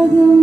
Father.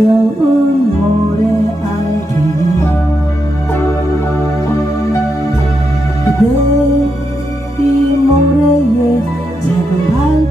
가벼운 모래알에 그대 이 모래에 작은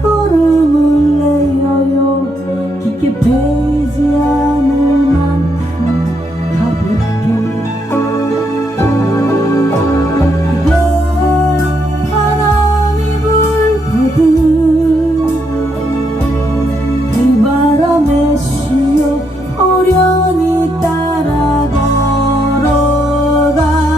발걸음을 내어요. 깊게 베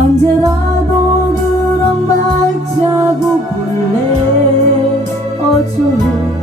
언제라도 그런 발자국 볼래? 어쩌면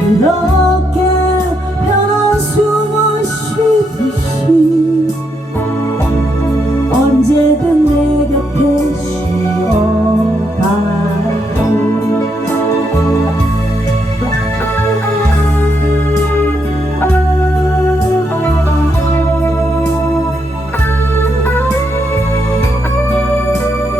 그렇게 편한 숨을 쉬듯이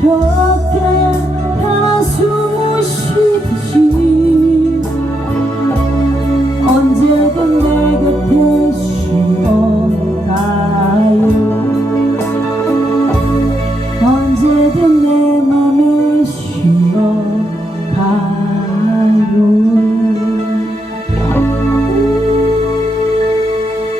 그렇게 다 숨을 쉬듯이 언제든